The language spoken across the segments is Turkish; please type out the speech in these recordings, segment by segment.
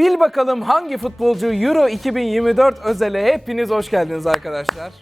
Bil bakalım hangi futbolcu Euro 2024 özele hepiniz hoş geldiniz arkadaşlar.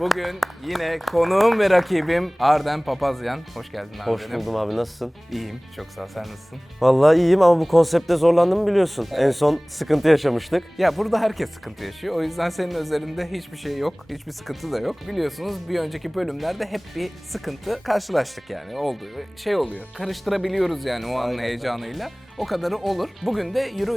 Bugün yine konuğum ve rakibim Arden Papazyan. Hoş geldin Arden'im. Hoş buldum abi nasılsın? İyiyim. Çok sağ ol. Sen nasılsın? Vallahi iyiyim ama bu konsepte zorlandım biliyorsun. En son sıkıntı yaşamıştık. Ya burada herkes sıkıntı yaşıyor. O yüzden senin özelinde hiçbir şey yok. Hiçbir sıkıntı da yok. Biliyorsunuz bir önceki bölümlerde hep bir sıkıntı karşılaştık yani. Oldu. Şey oluyor. Karıştırabiliyoruz yani o anın heyecanıyla. O kadarı olur. Bugün de Euro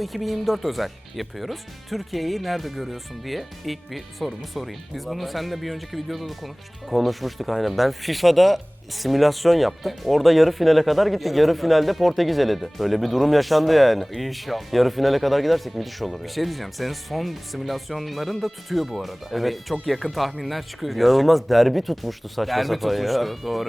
2024 özel yapıyoruz. Türkiye'yi nerede görüyorsun diye ilk bir sorumu sorayım. Biz bunu seninle bir önceki videoda da konuşmuştuk. Konuşmuştuk aynen. Ben FIFA'da simülasyon yaptım. Orada yarı finale kadar gittik. Yarı, finalde Portekiz eledi. Böyle bir durum yaşandı yani. İnşallah. Yarı finale kadar gidersek müthiş olur ya. Bir şey diyeceğim. Senin son simülasyonların da tutuyor bu arada. Hani Evet. çok yakın tahminler çıkıyor. gerçekten. İnanılmaz derbi tutmuştu saçma Derbi sapan tutmuştu. ya. Doğru.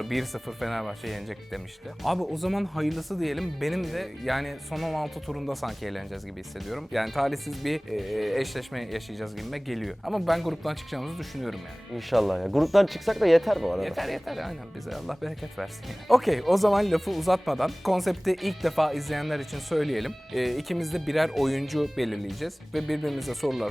1-0 Fenerbahçe yenecek demişti. Abi o zaman hayırlısı diyelim. Benim de yani son 16 turunda sanki eğleneceğiz gibi hissediyorum. Yani talihsiz bir e, eşleşme yaşayacağız gibime geliyor. Ama ben gruptan çıkacağımızı düşünüyorum yani. İnşallah ya. Gruptan çıksak da yeter bu arada. Yeter yeter aynen bize Allah bereket versin yani. Okey o zaman lafı uzatmadan konsepti ilk defa izleyenler için söyleyelim. Ee, ikimiz de birer oyuncu belirleyeceğiz ve birbirimize sorular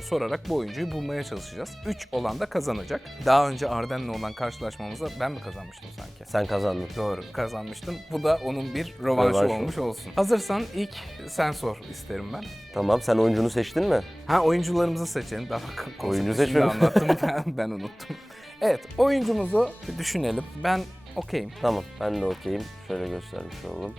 sorarak bu oyuncuyu bulmaya çalışacağız. 3 olan da kazanacak. Daha önce Arden'le olan karşılaşmamızda ben mi kazanmıştım sanki? Sen kazandın. Doğru kazanmıştım. Bu da onun bir rövanşı Rövanş olmuş olsun. Hazırsan ilk sen sor isterim ben. Tamam sen oyuncunu seçtin mi? Ha oyuncularımızı seçelim. Daha konsepti Oyuncu seçmemi- anlattım ben, ben unuttum. Evet oyuncumuzu bir düşünelim. Ben okeyim. Tamam ben de okeyim. Şöyle göstermiş olalım.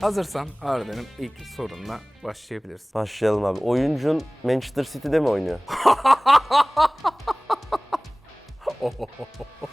Hazırsan Arden'im ilk sorunla başlayabiliriz. Başlayalım abi. Oyuncun Manchester City'de mi oynuyor?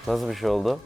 Nasıl bir şey oldu?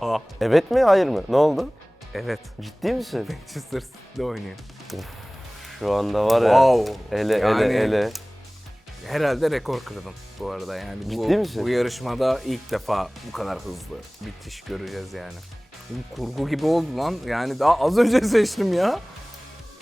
Oha. Evet mi hayır mı? Ne oldu? Evet. Ciddi misin? Manchester City'de oynuyor. Şu anda var ya. Wow. Ele Yani- ele ele. Herhalde rekor kırdım bu arada yani. Bu, Ciddi misin? Bu yarışmada ilk defa bu kadar hızlı bitiş göreceğiz yani. Oğlum kurgu gibi oldu lan. Yani daha az önce seçtim ya.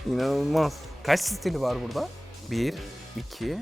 İnanılmaz. Kaç stili var burada? Bir, iki,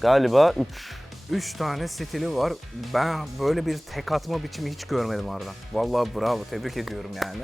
Galiba 3. üç tane stili var. Ben böyle bir tek atma biçimi hiç görmedim Ardan. Vallahi bravo, tebrik ediyorum yani.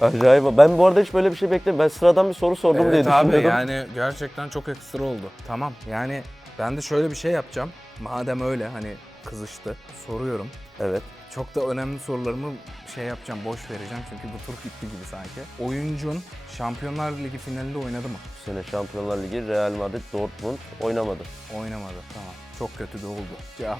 Acayip. Ben bu arada hiç böyle bir şey beklemedim. Ben sıradan bir soru sordum diye Evet abi düşünüyordum. yani gerçekten çok ekstra oldu. Tamam yani ben de şöyle bir şey yapacağım. Madem öyle hani kızıştı soruyorum. Evet. Çok da önemli sorularımı şey yapacağım, boş vereceğim çünkü bu tur bitti gibi sanki. Oyuncun Şampiyonlar Ligi finalinde oynadı mı? Bu sene Şampiyonlar Ligi Real Madrid Dortmund oynamadı. Oynamadı. Tamam. Çok kötü de oldu. Cevap.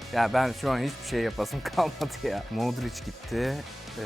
Ya ben şu an hiçbir şey yapasım kalmadı ya. Modric gitti. Ee,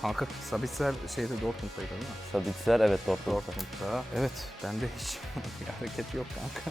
kanka Sabitzer şeyde Dortmund'daydı değil mi? Sabitzer evet Dortmund. Dortmund'da. Evet. Bende hiç bir hareket yok kanka.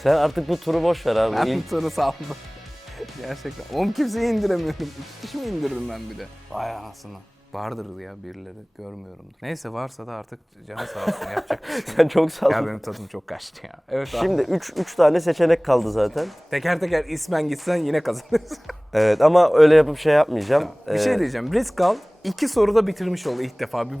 Sen artık bu turu boş ver abi. Ben İlk- bu turu saldım. Gerçekten. Oğlum kimseyi indiremiyorum. İki kişi mi indirdim ben bir de? Vay anasını. Vardır ya birileri görmüyorumdur. Neyse varsa da artık canı sağ olsun yapacak. şey. Sen çok sağ ol. ya benim tadım çok kaçtı ya. Evet. Şimdi 3 3 tane seçenek kaldı zaten. Teker teker ismen gitsen yine kazanırsın. Evet ama öyle yapıp şey yapmayacağım. bir şey diyeceğim. Risk al. İki soruda bitirmiş ol ilk defa bir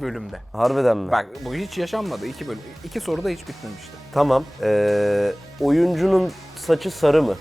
bölümde. Harbiden mi? Bak bu hiç yaşanmadı. iki bölüm. İki soruda hiç bitmemişti. Tamam. Ee, oyuncunun saçı sarı mı?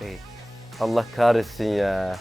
Değil. Allah kahretsin ya.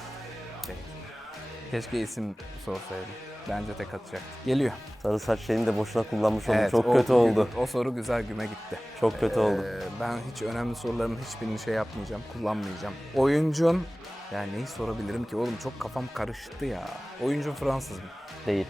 Keşke isim sorsaydım. Bence tek atacak. Geliyor. Sarı saç şeyini de boşuna kullanmış oldum. Evet, Çok o- kötü oldu. O soru güzel güme gitti. Çok kötü oldu. Ee, ben hiç önemli soruların hiçbirini şey yapmayacağım, kullanmayacağım. Oyuncun, yani neyi sorabilirim ki oğlum çok kafam karıştı ya. Oyuncun Fransız mı? Değil.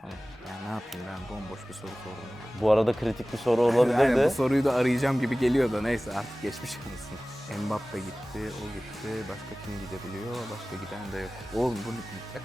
Tamam. Yani ne yapayım ben bomboş bir soru sordum. Bu arada kritik bir soru olabilir Yani de. bu soruyu da arayacağım gibi geliyor da neyse artık geçmiş olsun. Mbappe gitti, o gitti, başka kim gidebiliyor, başka giden de yok. Oğlum bu ne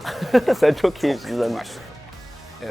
Sen çok zannediyorsun. başladı.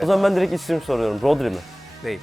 O zaman ben direkt isim soruyorum. Rodri mi? Değil.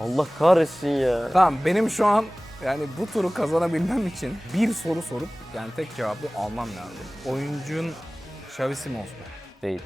Allah kahretsin ya. Tamam benim şu an yani bu turu kazanabilmem için bir soru sorup yani tek cevabı almam lazım. Oyuncun Xavi Simons mu? Değil.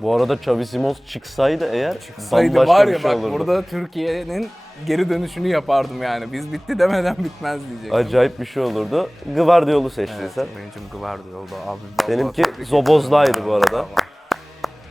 Bu arada Xavi Simons çıksaydı eğer Saydı bambaşka var bir ya şey bak olurdu. burada Türkiye'nin geri dönüşünü yapardım yani. Biz bitti demeden bitmez diyecektim. Acayip bir şey olurdu. Gvardiol'u seçtin Evet, sen. oyuncum Gvardiol'da abi. vallahi Benimki tebrik Zobozlay'dı bu ya. arada.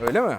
Öyle mi?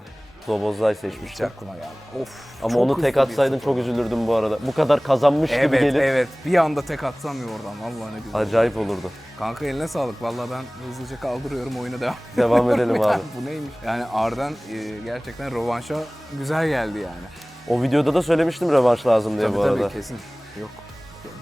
Zobozlay Hiç seçmiştim. aklıma geldi. Of. Ama çok onu hızlı tek bir atsaydın çok üzülürdüm bu arada. Bu kadar kazanmış gibi Evet gelip evet bir anda tek atsam ya oradan vallahi ne güzel. acayip olurdu. Kanka eline sağlık vallahi ben hızlıca kaldırıyorum oyuna devam Devam edelim abi. Bu neymiş? Yani Arden e, gerçekten rövanşa güzel geldi yani. O videoda da söylemiştim rövanş lazım diye Tabii bu arada. tabii kesin. Yok.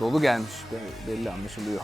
Dolu gelmiş be- belli anlaşılıyor.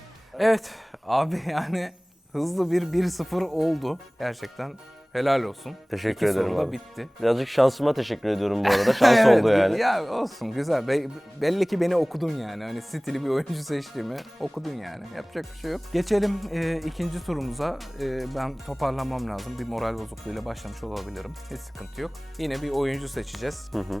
evet abi yani hızlı bir 1-0 oldu. Gerçekten helal olsun. Teşekkür İki ederim soru da abi. bitti. Birazcık şansıma teşekkür ediyorum bu arada. Şans Evet, oldu yani. Ya olsun güzel. Be- belli ki beni okudun yani. Hani stili bir oyuncu seçtiğimi okudun yani. Yapacak bir şey yok. Geçelim e, ikinci turumuza. E, ben toparlanmam lazım. Bir moral bozukluğuyla başlamış olabilirim. Hiç sıkıntı yok. Yine bir oyuncu seçeceğiz. Hı hı.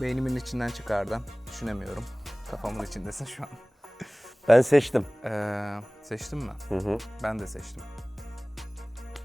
Beynimin içinden çıkardım. Düşünemiyorum. Kafamın içindesin şu an. Ben seçtim. Ee, seçtin mi? Hı hı. Ben de seçtim.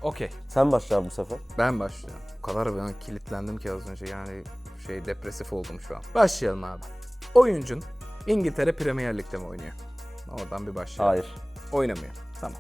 Okey. Sen başla abi bu sefer. Ben başlıyorum. O kadar ben kilitlendim ki az önce yani şey depresif oldum şu an. Başlayalım abi. Oyuncun İngiltere Premier Lig'de mi oynuyor? Oradan bir başlayalım. Hayır. Oynamıyor. Tamam.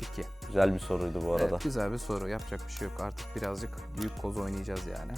İki. Güzel bir soruydu bu arada. Evet, güzel bir soru. Yapacak bir şey yok. Artık birazcık büyük koz oynayacağız yani.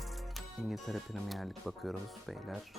İngiltere Premier Lig bakıyoruz beyler.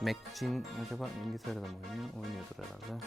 McChin acaba İngiltere'de mi oynuyor? Oynuyordur herhalde.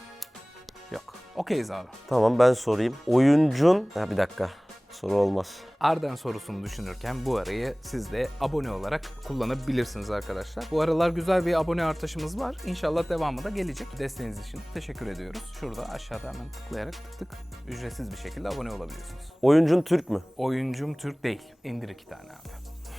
Yok. Okeyiz abi. Tamam ben sorayım. Oyuncun... Ha bir dakika. Soru olmaz. Arden sorusunu düşünürken bu arayı siz de abone olarak kullanabilirsiniz arkadaşlar. Bu aralar güzel bir abone artışımız var. İnşallah devamı da gelecek. Desteğiniz için teşekkür ediyoruz. Şurada aşağıda hemen tıklayarak tık tık ücretsiz bir şekilde abone olabiliyorsunuz. Oyuncun Türk mü? Oyuncum Türk değil. İndir iki tane abi.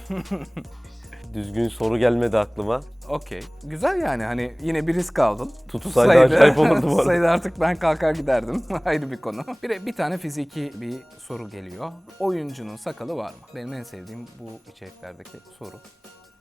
Düzgün soru gelmedi aklıma. Okey. Güzel yani hani yine bir risk aldın. Tutsaydı acayip olurdu bu arada. Tutsaydı artık ben kalkar giderdim. Ayrı bir konu. Bir, bir tane fiziki bir soru geliyor. Oyuncunun sakalı var mı? Benim en sevdiğim bu içeriklerdeki soru.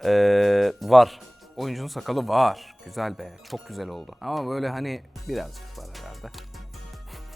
Ee, var. Oyuncunun sakalı var. Güzel be. Çok güzel oldu. Ama böyle hani birazcık var herhalde.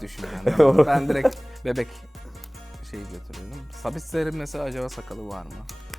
Düşünüyorum. ben direkt bebek şeyi götürüyorum. Sabitler'in mesela acaba sakalı var mı?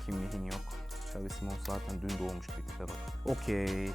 Kim mihin yok. Xavi Simons zaten dün doğmuş ligde bak. Okey.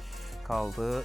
Kaldı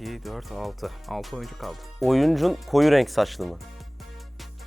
2, 4, 6. 6 oyuncu kaldı. Oyuncun koyu renk saçlı mı?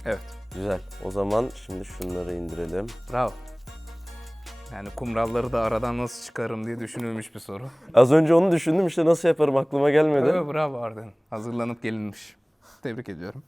Evet. Güzel. O zaman şimdi şunları indirelim. Bravo. Yani kumralları da aradan nasıl çıkarım diye düşünülmüş bir soru. Az önce onu düşündüm işte nasıl yaparım aklıma gelmedi. Evet, bravo Arden. Hazırlanıp gelinmiş. Tebrik ediyorum.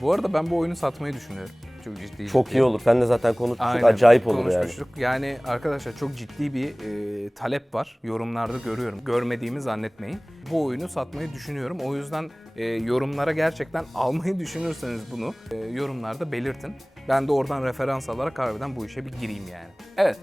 Bu arada ben bu oyunu satmayı düşünüyorum. Çok ciddi. Çok ciddi. iyi olur. Sen de zaten konuşmuştuk. Aynen, Acayip olur yani. konuşmuştuk. Yani arkadaşlar çok ciddi bir e, talep var. Yorumlarda görüyorum. Görmediğimi zannetmeyin. Bu oyunu satmayı düşünüyorum. O yüzden e, yorumlara gerçekten almayı düşünürseniz bunu e, yorumlarda belirtin. Ben de oradan referans alarak harbiden bu işe bir gireyim yani. Evet.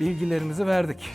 Bilgilerimizi verdik.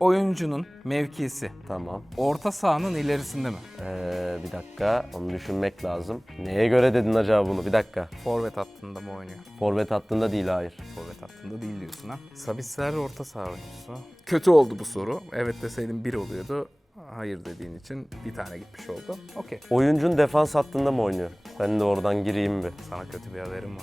Oyuncunun mevkisi Tamam. orta sahanın ilerisinde mi? Ee, bir dakika. Onu düşünmek lazım. Neye göre dedin acaba bunu? Bir dakika. Forvet hattında mı oynuyor? Forvet hattında değil hayır. Forvet hattında değil diyorsun ha. Sabitzer orta saha oyuncusu. Kötü oldu bu soru. Evet deseydim bir oluyordu. Hayır dediğin için bir tane gitmiş oldu. Okey. Oyuncun defans hattında mı oynuyor? Ben de oradan gireyim bir. Sana kötü bir haberim var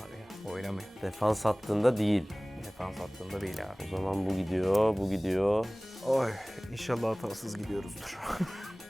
ya. Oynamıyor. Defans hattında değil. Defans hattında değil abi. O zaman bu gidiyor, bu gidiyor. Oy inşallah hatasız gidiyoruzdur.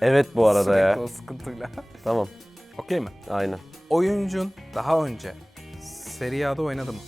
Evet bu arada Sürekli ya. o sıkıntıyla. Tamam. Okey mi? Aynen. Oyuncun daha önce Serie A'da oynadı mı?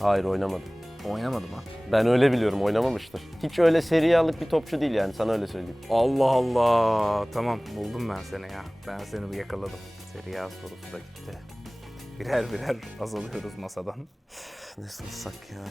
Hayır oynamadım. Oynamadı mı? Ben öyle biliyorum oynamamıştır. Hiç öyle Serie A'lık bir topçu değil yani sana öyle söyleyeyim. Allah Allah. Tamam buldum ben seni ya. Ben seni bir yakaladım. Serie A sorusu da gitti. Birer birer azalıyoruz masadan. Ne sorsak ya.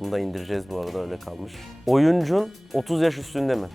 Bunu da indireceğiz bu arada öyle kalmış. Oyuncun 30 yaş üstünde mi?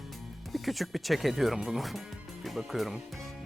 Bir küçük bir çek ediyorum bunu. bir bakıyorum.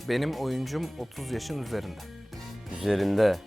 Benim oyuncum 30 yaşın üzerinde. Üzerinde.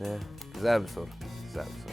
Bekle. Güzel bir soru. Güzel bir soru.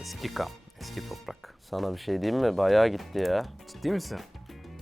Eski kan, eski toprak. Sana bir şey diyeyim mi? Bayağı gitti ya. Ciddi misin?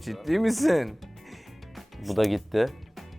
Ciddi misin? Bu da gitti.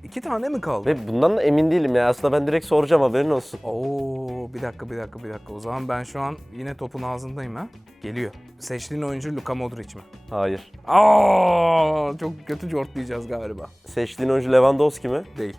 İki tane mi kaldı? Ve bundan da emin değilim ya. Aslında ben direkt soracağım haberin olsun. Oo, bir dakika bir dakika bir dakika. O zaman ben şu an yine topun ağzındayım ha. Geliyor. Seçtiğin oyuncu Luka Modric mi? Hayır. Aa, çok kötü cortlayacağız galiba. Seçtiğin oyuncu Lewandowski mi? Değil.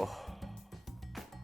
Oh.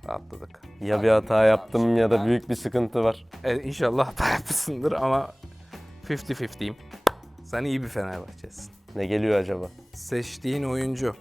Rahatladık. Ya bir hata yaptım ya da büyük bir sıkıntı var. E, inşallah hata yapmışsındır ama 50-50'yim. Sen iyi bir Fenerbahçesin. Ne geliyor acaba? Seçtiğin oyuncu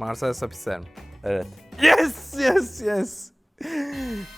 Marcel Sabitzer mi? Evet. Yes, yes, yes.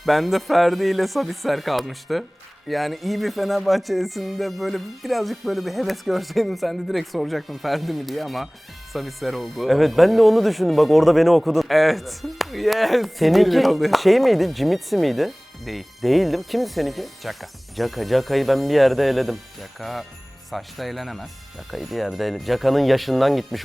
Ben de Ferdi ile Sabitzer kalmıştı. Yani iyi bir Fenerbahçe'sinde böyle bir- birazcık böyle bir heves görseydim sen de direkt soracaktın Ferdi mi diye ama Sabitzer oldu. Evet ben de onu düşündüm. Bak orada beni okudun. Evet. Yes. Seninki şey miydi? Cimitsi miydi? Değil. Değildim. Kimdi seninki? Caka. Caka. Caka'yı ben bir yerde eledim. Caka saçta eğlenemez. Caka'yı bir yerde eledim. Caka'nın yaşından gitmiş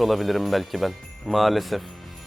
olabilirim belki ben. Maalesef.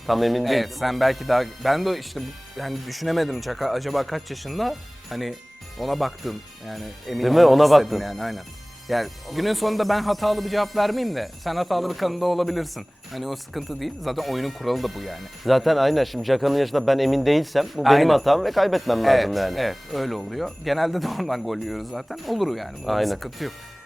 Tam emin değilim. Evet sen belki daha... Ben de işte yani düşünemedim Caka acaba kaç yaşında? Hani ona baktım yani emin Değil mi? olmak Ona istedim baktın. Yani aynen. Yani günün sonunda ben hatalı bir cevap vermeyeyim de sen hatalı bir kanıda olabilirsin. Hani o sıkıntı değil. Zaten oyunun kuralı da bu yani. Zaten aynen şimdi Caka'nın yaşında ben emin değilsem bu benim Aynen. hatam ve kaybetmem lazım evet, yani. evet öyle oluyor. Genelde de ondan gol yiyoruz zaten. Olur yani. Bunda bir Aynen. sıkıntı yok.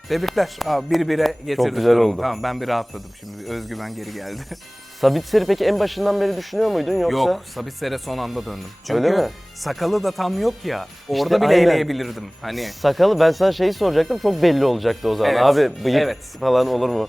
Tebrikler. Abi bir bire getirdik. güzel durumu. oldu. Tamam ben bir rahatladım şimdi. Bir özgüven geri geldi. Sabitser'i peki en başından beri düşünüyor muydun yoksa? Yok Sabitser'e son anda döndüm. Çünkü Öyle mi? sakalı da tam yok ya. Orada İşte bile aynen. eleyebilirdim. Hani Sakalı ben sana şeyi soracaktım çok belli olacaktı o zaman. Evet, Abi bıyık evet. falan olur mu?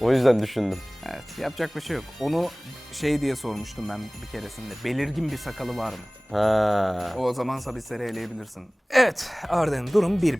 O yüzden düşündüm. evet yapacak bir şey yok. Onu şey diye sormuştum ben bir keresinde. Belirgin bir sakalı var mı? Ha. O zaman Sabitser'i eleyebilirsin. Evet Arden durum 1-1.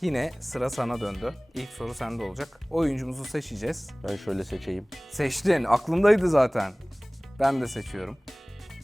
Yine sıra sana döndü. İlk soru sende olacak. Oyuncumuzu seçeceğiz. Ben şöyle seçeyim. Seçtin. Aklımdaydı zaten. Ben de seçiyorum.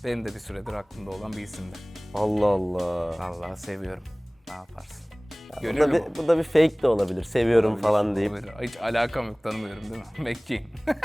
Benim de bir süredir aklımda olan bir isimdi. Allah Allah. Vallahi seviyorum. Ne yaparsın? Bu Gönül da, bir, bu da bir fake de olabilir. Seviyorum Olabilir, falan deyip. olabilir. Hiç alakam yok tanımıyorum değil mi? McKean.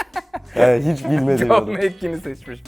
Evet, hiç bilmediğim adam. McKean'i seçmiş.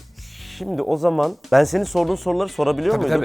Şimdi o zaman ben senin sorduğun soruları sorabiliyor Tabii muydum?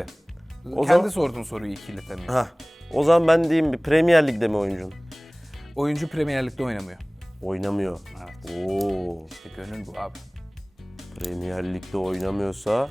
tabii. O Kendi zaman- sorduğun soruyu ikilitemiyorsun. Hah. O zaman ben diyeyim bir Premier Lig'de mi oyuncun? Oyuncu Premier Lig'de oynamıyor. Oynamıyor. Evet. Oo. İşte gönül bu abi. Premier Lig'de oynamıyorsa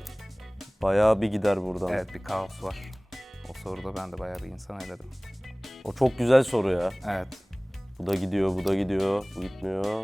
bayağı bir gider buradan. Evet bir kaos var. O soruda ben de bayağı bir insan eledim. O çok güzel soru ya. Evet. Bu da gidiyor, bu da gidiyor, bu gitmiyor. Ha.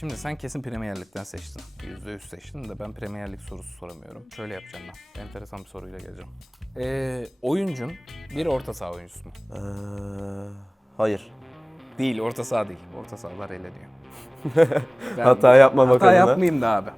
Şimdi sen kesin Premier Lig'den seçtin. %100 seçtin de ben Premier Lig sorusu soramıyorum. Şöyle yapacağım ben. Enteresan bir soruyla geleceğim. Ee, oyuncun bir orta saha oyuncusu mu? Ee, hayır. Değil, orta saha değil. Orta sahalar eleniyor. Ben- Hata yapmamak Hata adına. yapmayayım da abi.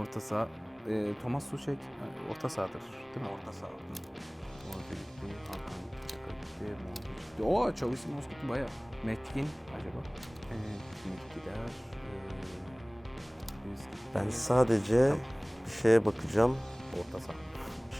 orta saha. Ee, Thomas Suchek e, orta sahadır değil mi? Orta saha. Gitti, Hakan gitti, gitti. Oo, Çalışmaz gitti bayağı. Metkin acaba? Ee, Ben sadece şeye bakacağım. Orta saha.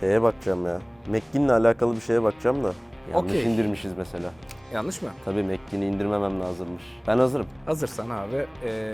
Şeye bakacağım ya. McGinn'le alakalı bir şeye bakacağım da. Yanlış Okey. indirmişiz mesela. Yanlış mı? Tabii McGinn'i indirmemem lazımmış. Ben hazırım. Hazırsan abi ee,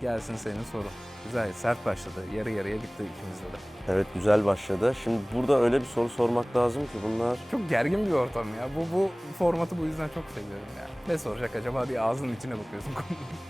gelsin senin soru. Güzel, sert başladı. Yarı yarıya bitti ikimizde de. Evet güzel başladı. Şimdi burada öyle bir soru sormak lazım ki bunlar... Çok gergin bir ortam ya. Bu bu formatı bu yüzden çok seviyorum ya. Ne soracak acaba diye ağzının içine bakıyorsun.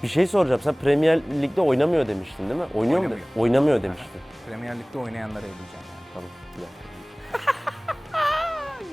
Bir şey soracağım. Sen Premier Lig'de oynamıyor demiştin değil mi? Oynuyor mu? Oynamıyor. de- Oynamıyor demiştin. Premier Lig'de oynayanlara eleyeceğim. Tamam. Güzel.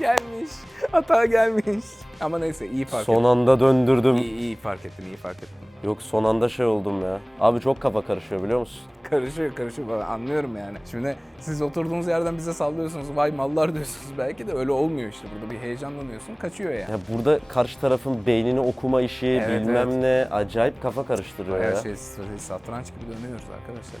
Gelmiş. Hata gelmiş. Ama neyse iyi fark Son ettin. anda döndürdüm. İyi, iyi fark ettin, iyi fark ettin. Yok son anda şey oldum ya. Abi çok kafa karışıyor biliyor musun? Karışıyor, karışıyor. Anlıyorum yani. Şimdi siz oturduğunuz yerden bize sallıyorsunuz. Vay mallar diyorsunuz belki de öyle olmuyor işte. Burada bir heyecanlanıyorsun. Kaçıyor yani. Ya burada karşı tarafın beynini okuma işi Evet, bilmem evet. ne acayip kafa karıştırıyor Bayağı ya. şey, strateji, satranç gibi dönüyoruz arkadaşlar.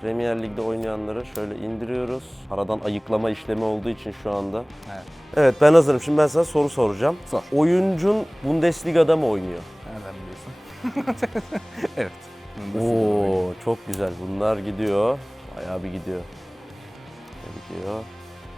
Premier Lig'de oynayanları şöyle indiriyoruz. Aradan ayıklama işlemi olduğu için şu anda. Evet. Evet ben hazırım. Şimdi ben sana soru soracağım. Sor. Oyuncun Bundesliga'da mı oynuyor? Nereden biliyorsun? evet. Oo çok güzel. Bunlar gidiyor. Bayağı bir gidiyor. Da gidiyor.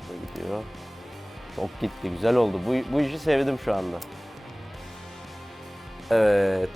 Da gidiyor. Çok gitti. Güzel oldu. Bu, bu işi sevdim şu anda. Evet.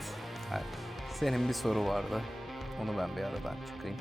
Evet. Senin bir soru vardı. Onu ben bir aradan çıkayım.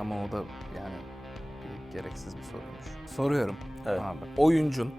Ama o da yani bir gereksiz bir soruymuş. Soruyorum. Evet. Abi. Oyuncun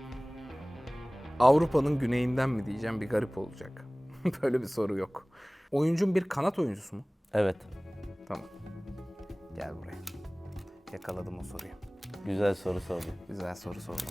Avrupa'nın güneyinden mi diyeceğim bir garip olacak. Böyle bir soru yok. Oyuncun bir kanat oyuncusu mu? Evet. Tamam. Gel buraya. Yakaladım o soruyu. Güzel soru sordun. Güzel soru sordum.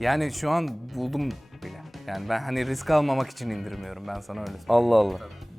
Yani şu an buldum bile. Yani ben hani risk almamak için indirmiyorum ben sana öyle söyleyeyim. Allah Allah.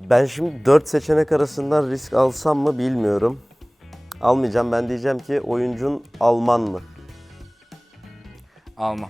Ben şimdi 4 seçenek arasından risk alsam mı bilmiyorum. Almayacağım. Ben diyeceğim ki oyuncun Alman mı? Alma.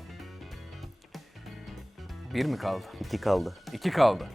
Bir mi kaldı? 2 kaldı. İki kaldı.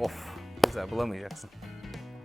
Of. Güzel bulamayacaksın.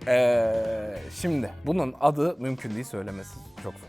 Ee, şimdi bunun adı mümkün değil söylemesi çok zor.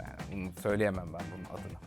Yani bunu söyleyemem ben bunun adını.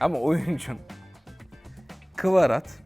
Ama oyuncun Kıvarat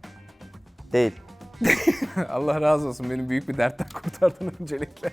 Değil. Allah razı olsun beni büyük bir dertten kurtardın öncelikle.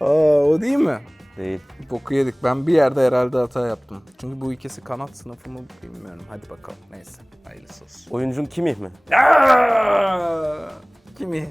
Aa, o değil mi? Değil. Boku yedik. Ben bir yerde herhalde hata yaptım. Çünkü bu ikisi kanat sınıfı mı bilmiyorum. Hadi bakalım. Neyse. Hayırlısı olsun. Oyuncun Kimih mi? Aa! Kimi?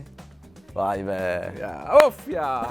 Vay be. Ya of ya.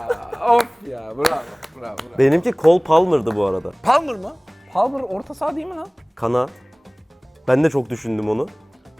of ya. Bravo. Bravo. bravo. Benimki Cole Palmer'dı bu arada. Palmer mı? Palmer orta saha değil mi lan? Kanat. Ben de çok düşündüm onu.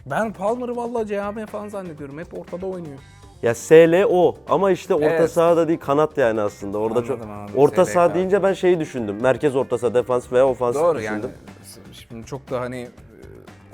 Ben Palmer'ı vallahi CHM falan zannediyorum. Hep ortada oynuyor. Ya SL o ama işte orta Evet. sahada değil kanat yani aslında. Orada Anladım, çok anladım. orta SL saha deyince ben şeyi düşündüm. Merkez orta saha, defans veya ofans Doğru düşündüm. yani. Şimdi çok da hani e,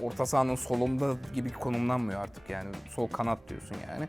orta sahanın solunda gibi konumlanmıyor artık yani. Sol kanat diyorsun yani.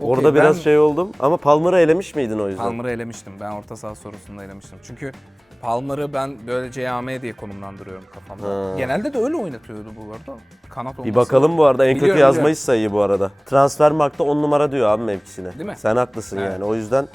Okey, Orada biraz ben şey oldum ama Palmer'ı elemiş miydin o yüzden? Palmer'ı elemiştim. Ben orta saha sorusunda elemiştim. Çünkü Palmer'ı ben böyle CAM diye konumlandırıyorum kafamda. Ha. Genelde de öyle oynatıyordu bu arada. Kanat Bir olması- bakalım bu arada en kötü Biliyorum, yazmayı biliyorum. sayıyı bu arada. Transfermarkt'ta 10 numara diyor abi mevkisine. Değil mi? Sen haklısın Evet. yani o yüzden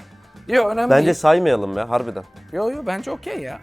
Yok önemli bence değil. saymayalım ya harbiden. Yok yok bence okey ya.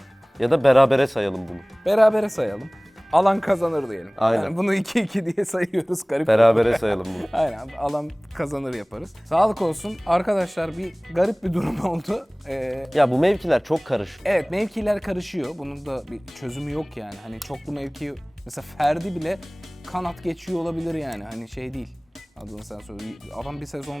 Ya da berabere sayalım bunu. Berabere sayalım. Alan kazanır diyelim. Aynen. Yani bunu 2-2 diye sayıyoruz garip. Berabere sayalım bunu. Aynen alan kazanır yaparız. Sağlık olsun. Arkadaşlar bir garip bir durum oldu. Ee, Ya bu mevkiler çok karışık. evet mevkiler karışıyor. Bunun da bir çözümü yok yani. Hani çoklu mevki mesela Ferdi bile kanat geçiyor olabilir yani. Hani şey değil. Adını sen söyle. Adam bir sezon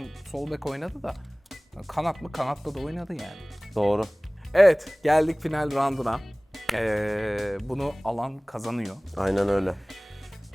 sol bek oynadı da kanat mı? Kanatta da oynadı yani. Doğru. Evet geldik final rounduna. Ee, bunu alan kazanıyor. Aynen öyle.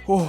Oh,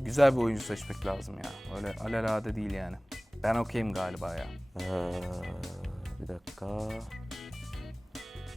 güzel bir oyuncu seçmek lazım ya. Öyle alelade değil yani. Ben okeyim galiba ya. Ee, bir dakika.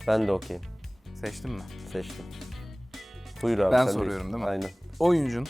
Ben de okeyim. Seçtin mi? Seçtim. Buyur abi Ben sen soruyorum de- değil mi? Aynen. Oyuncun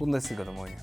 Bundesliga'da mı oynuyor?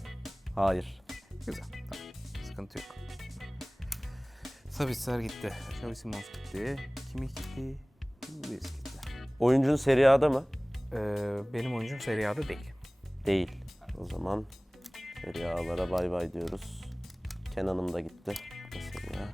Hayır. Güzel. Tamam. Sıkıntı yok. Sabitzer gitti. Xavi Simons gitti. Kimi gitti? Luis gitti. Oyuncun Serie A'da mı? Ee, benim oyuncum Serie A'da değil. Değil. O zaman Serie A'lara bay bay diyoruz. Kenan'ım da gitti. Serie A.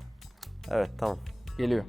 Evet tamam. Geliyor.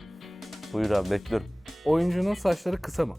Buyur abi bekliyorum. Oyuncunun saçları kısa mı?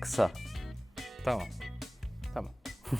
Kısa. Tamam. Tamam.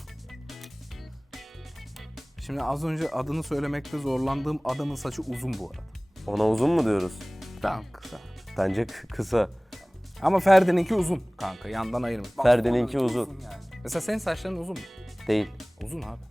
Şimdi az önce adını söylemekte zorlandığım adamın saçı uzun bu arada. Ona uzun mu diyoruz? Tamam kısa. Bence kısa. Ama Ferdi'ninki uzun kanka yandan ayırmış. Bak, Ferdi'ninki uzun. yani. Mesela senin saçların uzun mu? Değil. Uzun abi.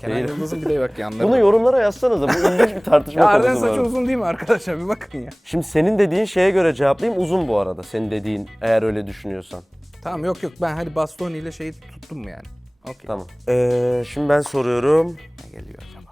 Kenan Değil. Yıldız'ın bir de bak yanları. Bunu yorumlara yazsanıza. Bu ilginç bir tartışma ya Arden konusu bu saçı arada. uzun değil mi arkadaşlar? Bir bakın ya. Şimdi senin dediğin şeye göre cevaplayayım. Uzun bu arada. Senin dediğin eğer öyle düşünüyorsan. Tamam yok yok ben hadi Bastoni ile şeyi tuttum mu yani? Okey. Tamam. Ee, şimdi ben soruyorum. Ne geliyor acaba?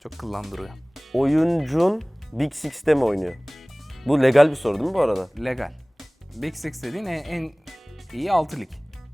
Çok kıllandırıyor. Oyuncun Big Six'te mi oynuyor? Bu legal bir soru değil mi bu arada? Legal. Big Six dediğin en, en iyi 6 lig.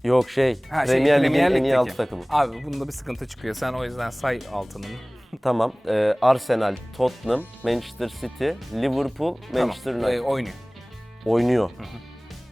Yok şey, Ha, şey, Premier Lig'in en iyi Lig'deki. altı takımı. Abi bunda bir sıkıntı çıkıyor. Sen o yüzden say altını. Tamam. Ee, Arsenal, Tottenham, Manchester City, Liverpool, Manchester tamam. United. Ee, oynuyor. Oynuyor.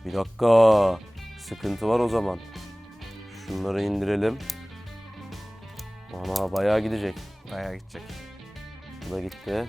Bir dakika. Sıkıntı var o zaman. Şunları indirelim. Ana bayağı gidecek. Bayağı gidecek. Bu da gitti.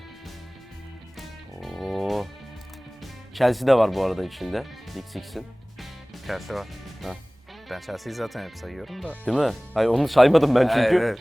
Oo. Chelsea de var bu arada içinde. Six'in. Chelsea var. Ha. Ben Chelsea'yi zaten hep sayıyorum da. Değil mi? Hayır onu saymadım ben çünkü. Evet, evet.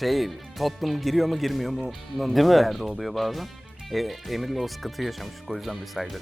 Şey, Tottenham giriyor mu girmiyor mu? Değil mi? Nerede oluyor bazen. E, Emir'le o sıkıntı yaşamıştık o yüzden bir saydım.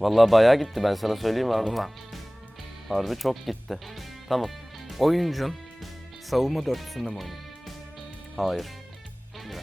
Vallahi bayağı gitti ben sana söyleyeyim abi. Ulan. Harbi çok gitti. Tamam. Oyuncun savunma dörtlüsünde mi oynuyor? Hayır. Güzel.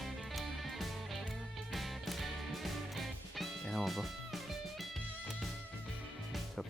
E, Ne oldu?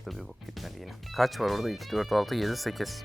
Da bir bok gitmedi yine. Kaç var orada? 2, 4, 6, 7, 8.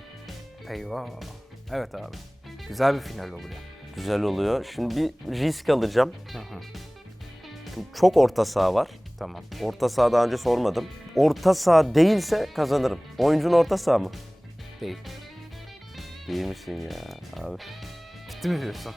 Eyvah. Evet abi. Güzel bir final oluyor. Güzel oluyor. Şimdi bir risk alacağım. Hı hı. Çok orta saha var. Tamam. Orta saha daha önce sormadım. Orta saha değilse kazanırım. Oyuncun orta saha mı? Değil. Değil misin ya abi? Bitti mi diyorsun?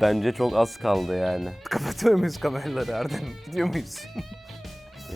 Bence çok az kaldı yani. Kapatıyor muyuz kameraları Arden? Gidiyor muyuz?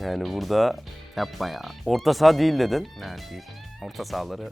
Yani burada Yapma ya. orta saha değil dedin. Ne değil. Orta sahaları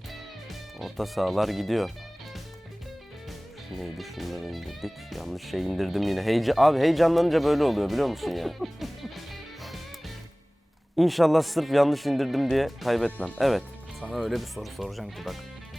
Orta sahalar gidiyor. Şu neydi şunları indirdik. Yanlış şey indirdim yine. Heyecan, abi heyecanlanınca böyle oluyor biliyor musun ya? İnşallah sırf yanlış indirdim diye kaybetmem. Evet. sana öyle bir soru soracağım ki bak.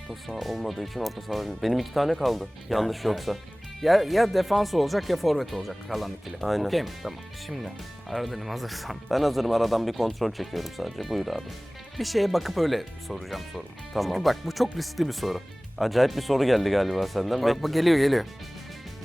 Orta saha olmadığı için orta saha Benim iki tane kaldı. Yanlış evet. yoksa. Ya, ya defans olacak ya forvet olacak kalan ikili. Aynen. Okey mi? Tamam. Şimdi Arden'im hazırsan. Ben hazırım aradan bir kontrol çekiyorum sadece. Buyur abi. Bir şeye bakıp öyle soracağım sorumu. Tamam. Çünkü bak bu çok riskli bir soru. Acayip bir soru geldi galiba senden. Bak, bak geliyor geliyor.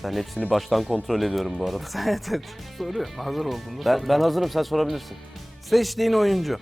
ben hepsini baştan kontrol ediyorum bu arada. Sen evet, evet. Soruyorum. Hazır olduğunda Ben, ben hazırım sen sorabilirsin. Seçtiğin oyuncu.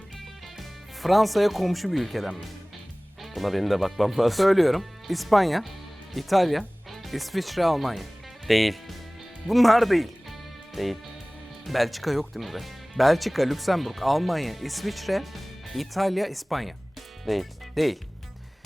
Fransa'ya komşu bir ülkeden mi? Buna benim de bakmam lazım. Söylüyorum. İspanya, İtalya, İsviçre, Almanya. Değil. Bunlar değil. Değil. Belçika yok değil mi be? Belçika, Lüksemburg, Almanya, İsviçre, İtalya, İspanya. Değil. Değil.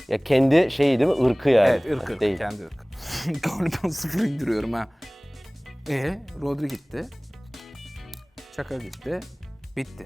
Ya kendi şeyi değil mi? Irkı yani. Evet, ırk ırk. Değil. Kendi ırk. Galiba sıfır indiriyorum ha. E Rodri gitti. Çaka gitti. Bitti.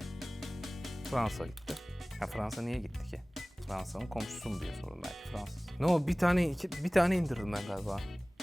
Fransa gitti. Ya Fransa niye gitti ki? Fransa'nın komşusu mu diye sordum belki Fransız. Ne o bir tane iki, bir tane indirdim ben galiba.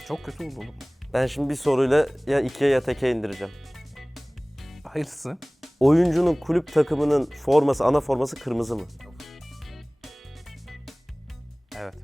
Çok kötü oldu oğlum. Ben şimdi bir soruyla ya ikiye ya teke indireceğim. Hayırlısı. Oyuncunun kulüp takımının forması, ana forması kırmızı mı? Evet.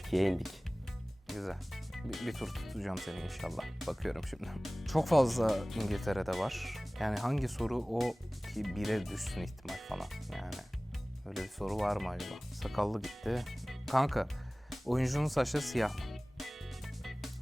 İkiye indik. Güzel. Bir, bir tur tutacağım seni inşallah. Bakıyorum şimdi. Çok fazla İngiltere'de var. Yani hangi soru o ki bire düşsün ihtimal falan. Yani öyle bir soru var mı acaba? Sakallı gitti. Kanka oyuncunun saçları siyah?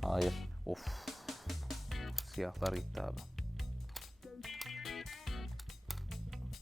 Hayır. Of. Siyahlar gitti abi.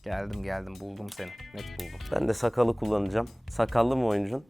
Geldim geldim buldum seni. Net buldum. Ben de sakalı kullanacağım. Sakallı mı oyuncun?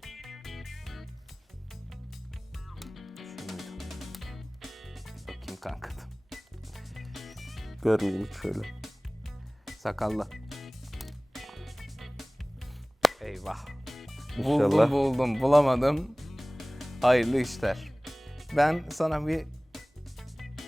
Bakayım kanka. Görmeyeyim şöyle. Sakallı. Eyvah. İnşallah. Buldum buldum bulamadım. Hayırlı işler. Ben sana bir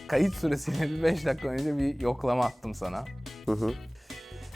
kayıt süresiyle bir 5 dakika önce bir yoklama attım sana. Hı hı.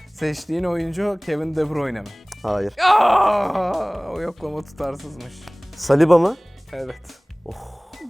Seçtiğin oyuncu Kevin De Bruyne mi? Hayır. Aa, o yoklama tutarsızmış. Saliba mı? Evet.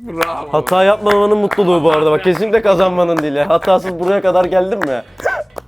Bravo. Hata yapmamanın mutluluğu bu arada. Bak kesinlikle kazanmanın değil. ya. Hatasız buraya kadar geldim mi?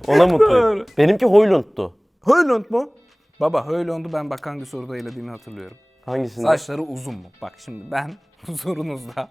Ona mutluyum. Doğru. Benimki Hoylund'tu. Höylund mu? Baba Höylund'u ben bak hangi soruda elediğimi hatırlıyorum. Hangisinde? Saçları uzun mu? Bak şimdi ben sorunuzda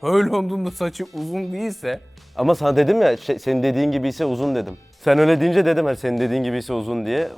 Höylund'un da saçı uzun değilse Ama sana dedim ya şey, senin dediğin gibi ise uzun dedim. Sen öyle deyince dedim hani senin dediğin gibi ise uzun diye.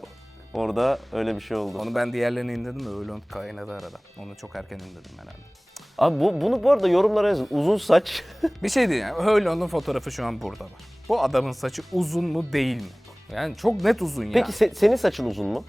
Orada öyle bir şey oldu. onu ben diğerlerine indirdim de Höylund kaynadı arada. Onu çok erken indirdim herhalde. Abi bu, bunu bu arada yorumlara yazın. Uzun saç. Bir şey yani Höylund'un fotoğrafı şu an burada var. Bu adamın saçı uzun mu değil mi? Yani çok net uzun ya. Peki se- senin saçın uzun mu?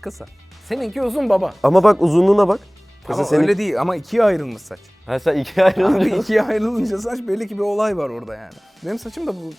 Kısa. Seninki uzun baba. Ama bak uzunluğuna bak. Ama Mesela senin... öyle değil ama ikiye ayrılmış saç. Ha sen ikiye Abi ayrılıyorsun. ikiye ayrılınca saç belli ki bir olay var orada yani. Benim saçım da bu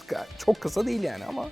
çok kısa değil yani ama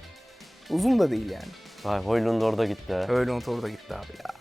uzun da değil yani. Vay Hoylund orada gitti not orada gitti abi ya.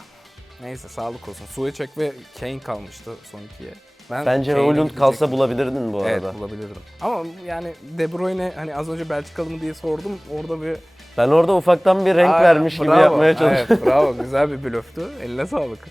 Neyse sağlık olsun. Sueçek ve Kane kalmıştı son ikiye. Ben Bence Hoylund kalsa bulabilirdin bu arada. Evet bulabilirdim. Ama yani De Bruyne hani az önce Belçikalı mı diye sordum. Orada bir Ben orada ufaktan bir renk Aa, vermiş gibi bravo. yapmaya çalıştım. Evet bravo güzel bir blöftü. Eline sağlık.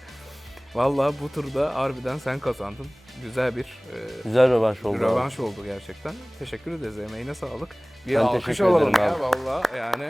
Vallahi bu turda harbiden sen kazandın. Güzel bir e, Güzel rövanş oldu. abi. rövanş oldu gerçekten. Teşekkür ederiz emeğine sağlık. Bir Ben alkış alalım ya abi. vallahi yani.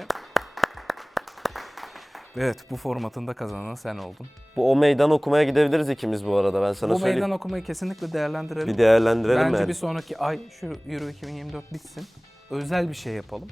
Evet bu formatında kazanan sen oldun. Bu o meydan okumaya gidebiliriz ikimiz bu arada ben sana bu söyleyeyim. meydan okumayı kesinlikle değerlendirelim. Bir değerlendirelim Bence yani. bir sonraki ay şu Euro 2024 bitsin. Özel bir şey yapalım.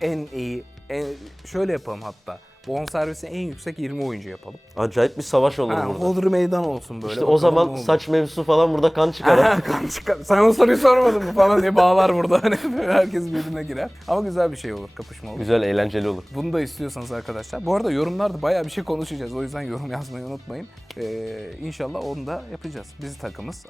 En iyi, en, şöyle yapalım hatta. Bonservisi en yüksek 20 oyuncu yapalım. Acayip bir savaş olur Ha, burada. Hodri meydan olsun böyle. İşte o bakalım ne zaman olur. saç mevzusu falan burada kan çıkar. ha. Kan çıkar. Sen o soruyu sormadın mı falan diye bağlar burada. Hani herkes birbirine girer. Ama güzel bir şey olur, kapışma olur. Güzel, eğlenceli olur. Bunu da istiyorsanız arkadaşlar. Bu arada yorumlarda bayağı bir şey konuşacağız. O yüzden yorum yazmayı unutmayın. Ee, inşallah onu da yapacağız. Biz takımız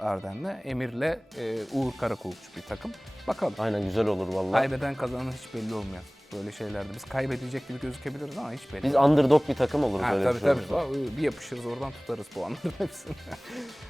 Arden'le. Emir'le e, Uğur Karakulukçu bir takım. Bakalım. Aynen güzel olur vallahi. Kaybeden kazanan hiç belli olmuyor. Böyle şeylerde. Biz kaybedecek gibi gözükebiliriz ama hiç belli Biz underdog bir takım oluruz Ha, böyle tabii bir şey tabii. olursa. Bir yapışırız oradan tutarız puanların hepsini.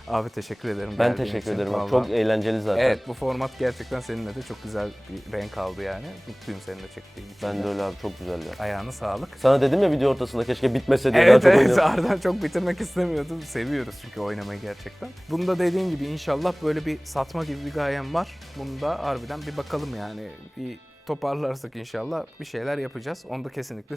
Abi teşekkür ederim. Ben geldiğin teşekkür için. ederim. Vallahi. Çok eğlenceli zaten. Evet bu format gerçekten seninle de çok güzel bir renk aldı yani. Mutluyum seninle çektiğim için. Ben de öyle abi çok güzel ya. Ayağına sağlık. Sana dedim ya video ortasında keşke bitmese diye Evet daha çok evet oynayalım. Arden çok bitirmek istemiyordum. Seviyoruz çünkü oynamayı gerçekten. Bunda dediğim gibi inşallah böyle bir satma gibi bir gayem var. Bunda harbiden bir bakalım yani. Bir toparlarsak inşallah bir şeyler yapacağız. Onu da kesinlikle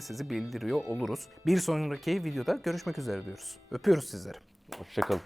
sizi bildiriyor oluruz. Bir sonraki videoda görüşmek üzere diyoruz. Öpüyoruz sizleri. Hoşçakalın.